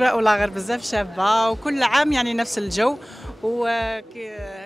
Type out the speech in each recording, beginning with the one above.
ولا غير بزاف شابة وكل عام يعني نفس الجو. و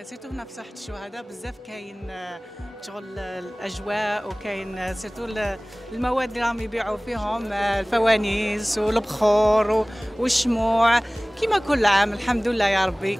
surtout هنا في ساحة الشهداء بزاف كاين شغل الأجواء وكاين surtout المواد اللي راهم يبيعوا فيهم الفوانيس والبخور والشموع. كيما كل عام الحمد لله يا ربي.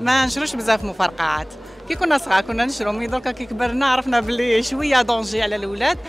ما نشروش بزاف مفرقعات كي كنا صغار كنا نشرو mais دركا كي كبرنا عرفنا بلي شوية danger على الأولاد. آه،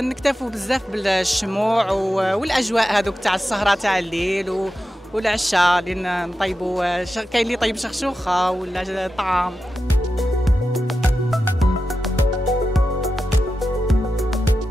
نكتفوا بزاف بالشموع والأجواء هذوك تاع السهرة تاع الليل والعشاء اللي نطيبوا كاين اللي يطيب شخشوخة ولا طعام.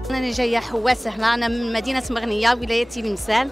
أنا جاية حواس هنا أنا من مدينة مغنية ولايه تلمسان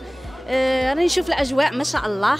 آه، راني نشوف الأجواء ما شاء الله.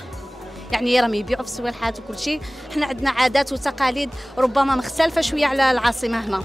يعني راهم يبيعوا في السوالحات وكل شيء. حنا عندنا عادات وتقاليد ربما مختلفة شوية على العاصمة هنا.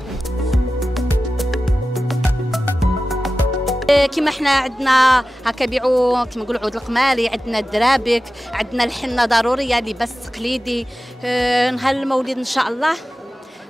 كما حنا عندنا هكا بيعوا كما نقولوا عود القمالي عندنا الدرابك عندنا الحنة ضرورية لباس تقليدي. آه، نهار المولد إن شاء الله.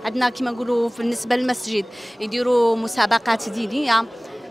عندنا كما نقولوا بالنسبة للمسجد يديروا مسابقات دينية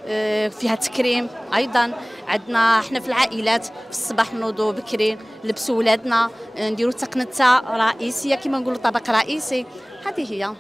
آه، فيها تكريم أيضا. عندنا إحنا في العائلات في الصباح نوضوا بكري نلبسوا ولادنا نديروا تقنته رئيسية كما نقولوا طبق رئيسي. هذه هي.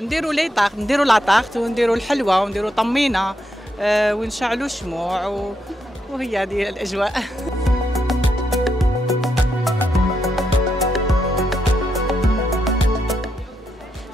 نديروا لي طاق نديروا لاطاخت ونديروا الحلوى ونديروا طمينة. ونشعلوا الشموع وهي هذه الأجواء.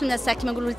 الناس كما نقولوا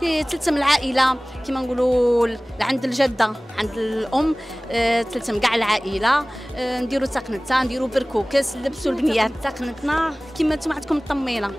تلتم العائلة كما نقولوا عند الجدة عند الأم آه، تلتم كاع العائلة. آه، نديروا تقنته نديروا بركوكس نلبسوا البنيات تقنتنا كما أنتم عندكم الطمينة.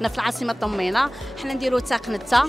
هنا في العاصمة طمينه حنا نديروا تقنته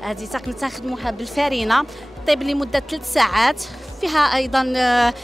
هذه تقنته نخدموها بالفارينة. طيب لمده ثلاث ساعات. فيها أيضا آه،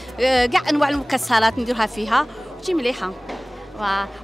كاع أنواع المكسرات نديروها فيها. وتجي مليحة.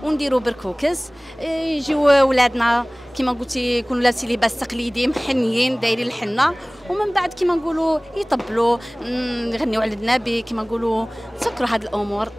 ونديروا بركوكس. يجيو ولادنا. كما قلتي يكونوا لابسين لباس تقليدي محنيين دايرين الحنة. ومن بعد كما نقولوا يطبلوا. يغنيوا على النبي. كما نقولوا تسكروا هذه الأمور.